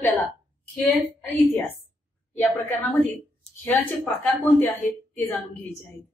आपल्याला खेळ आणि इतिहास या प्रकरणामधील खेळाचे प्रकार कोणते आहेत ते जाणून घ्यायचे आहेत.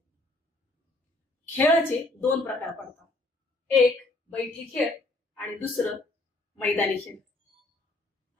खेळाचे दोन प्रकार पडतात. एक बैठे खेळ आणि दुसरं मैदानी खेळ.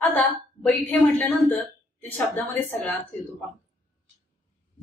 आता बैठे म्हटल्यानंतर त्या शब्दामध्ये सगळा अर्थ येतो पहा.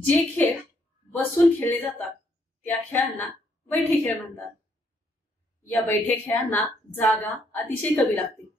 जे खेळ बसून खेळले जातात त्या खेळांना बैठे खेळ म्हणतात. या बैठे खेळांना जागा अतिशय कमी लागते.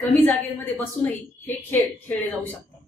कमी जागेमध्ये बसूनही हे खेळ खेळले जाऊ शकतात.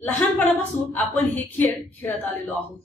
लहानपणापासून आपण हे खेळ खेळत आलेलो आहोत.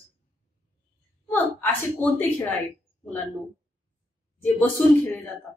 मग असे कोणते खेळ आहेत मुलांनो जे बसून खेळले जातात?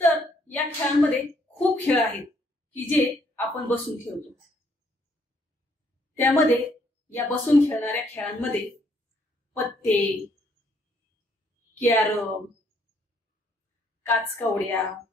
तर या खेळांमध्ये खूप खेळ आहेत की जे आपण बसून खेळतो. त्यामध्ये या बसून खेळणाऱ्या खेळांमध्ये पत्ते कॅरम काचकवड्या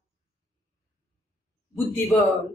बुद्धिबळ.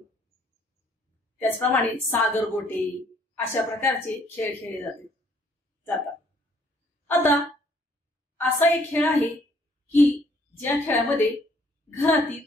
त्याचप्रमाणे सागरगोटे अशा प्रकारचे खेळ खेळले जाते जातात. आता असा एक खेळ आहे की ज्या खेळामध्ये घरातील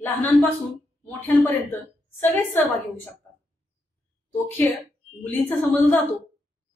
लहानांपासून मोठ्यांपर्यंत सगळे सहभागी होऊ शकतात. तो खेळ मुलींचा समजला जातो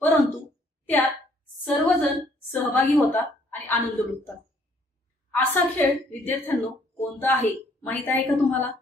परंतु त्यात सर्वजण सहभागी होतात आणि आनंद लुटतात. असा खेळ विद्यार्थ्यांना कोणता आहे? माहीत आहे का तुम्हाला?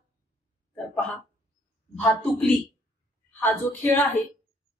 तर पहा भातुकली हा जो खेळ आहे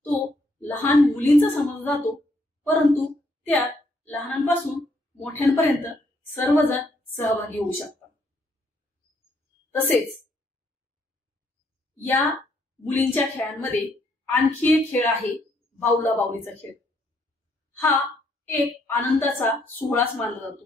तो लहान मुलींचा समजला जातो. परंतु त्यात लहानांपासून मोठ्यांपर्यंत सर्वजण सहभागी होऊ शकतात. तसेच या मुलींच्या खेळांमध्ये आणखी एक खेळ आहे बाऊला बाऊलीचा खेळ. हा एक आनंदाचा सोहळाच मानला जातो.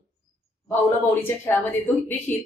बाऊला बाऊलीच्या खेळामध्ये देखील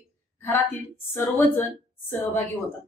घरातील सर्वजण सहभागी होतात.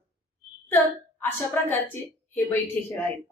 तर अशा प्रकारचे हे बैठे खेळ आहेत.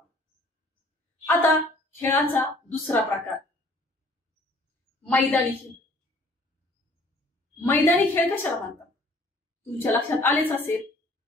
आता खेळाचा दुसरा प्रकार. मैदानी खेळ. मैदानी खेळ कशाला म्हणतात? तुमच्या लक्षात आलेच असेल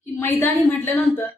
की मैदानी म्हटल्यानंतर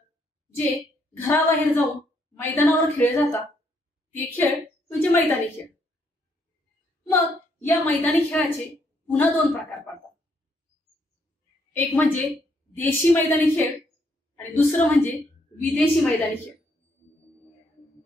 जे घराबाहेर जाऊन मैदानावर खेळले जातात ते खेळ म्हणजे मैदानी खेळ. मग या मैदानी खेळाचे पुन्हा दोन प्रकार पडतात. एक म्हणजे देशी मैदानी खेळ आणि दुसरं म्हणजे विदेशी मैदानी खेळ.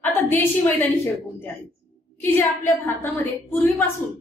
आता देशी मैदानी खेळ कोणते आहेत? की जे आपल्या भारतामध्ये पूर्वीपासून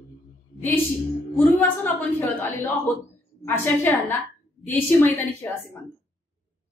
देशी पूर्वीपासून आपण खेळत आलेलो आहोत अशा खेळांना देशी मैदानी खेळ असे म्हणतात.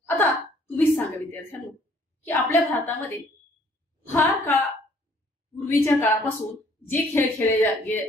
आता तुम्हीच सांगा विद्यार्थ्यांनो की आपल्या भारतामध्ये फार काळ पूर्वीच्या काळापासून जे खेळ खेळले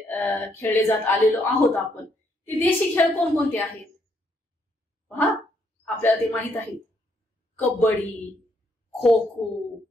खेळले जात आलेलो आहोत आपण ते देशी खेळ कोणकोणते आहेत? पहा आपल्याला ते माहीत आहे. कबड्डी खो खो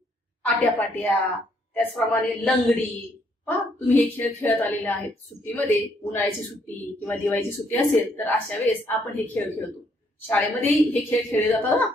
आट्यापाट्या त्याचप्रमाणे लंगडी. तुम्ही हे खेळ खेळत आलेले आहेत. सुट्टीमध्ये उन्हाळ्याची सुट्टी किंवा दिवाळीची सुट्टी असेल तर अशा वेळेस आपण हे खेळ खेळतो. शाळेमध्ये हे खेळ खेळले जातात ना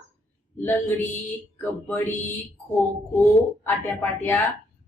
लंगडी कबड्डी खो खो आट्यापाट्या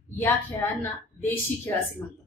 या खेळांना देशी खेळ असे म्हणतात.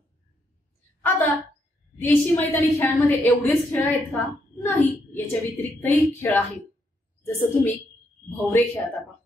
आता देशी मैदानी खेळांमध्ये एवढेच खेळ आहेत का? नाही. याच्या व्यतिरिक्तही खेळ आहेत. जसं तुम्ही भवरे खेळता पहा.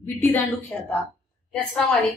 विटी दांडू खेळता. त्याचप्रमाणे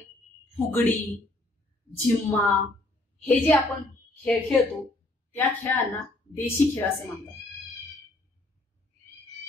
फुगडी झिम्मा हे जे आपण खेळ खेळतो त्या खेळांना देशी खेळ असे म्हणतात.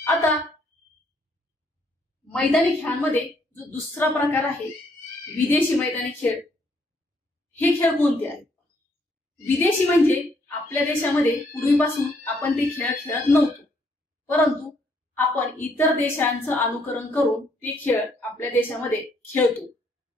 आता मैदानी खेळांमध्ये जो दुसरा प्रकार आहे विदेशी मैदानी खेळ हे खेळ कोणते आहेत? विदेशी म्हणजे आपल्या देशामध्ये पूर्वीपासून आपण ते खेळ खेळत नव्हतो. परंतु आपण इतर देशांचं अनुकरण करून ते खेळ आपल्या देशामध्ये खेळतो.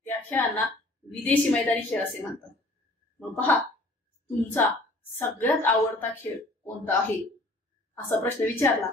त्या खेळांना विदेशी मैदानी खेळ असे म्हणतात. मग पहा तुमचा सगळ्यात आवडता खेळ कोणता आहे? असा प्रश्न विचारला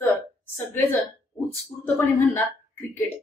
तर सगळेजण उत्स्फूर्तपणे म्हणणार क्रिकेट.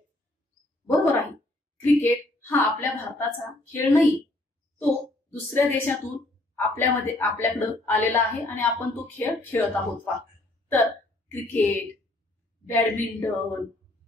बरोबर आहे. क्रिकेट हा आपल्या भारताचा खेळ नाही. तो दुसऱ्या देशातून आपल्यामध्ये आपल्याकडं आलेला आहे आणि आपण तो खेळ खेळत आहोत पहा. तर क्रिकेट बॅडमिंटन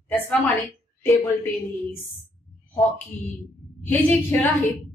त्याचप्रमाणे टेबल टेनिस हॉकी हे जे खेळ आहेत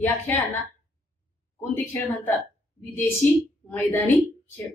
या खेळांना कोणते खेळ म्हणतात? विदेशी मैदानी खेळ.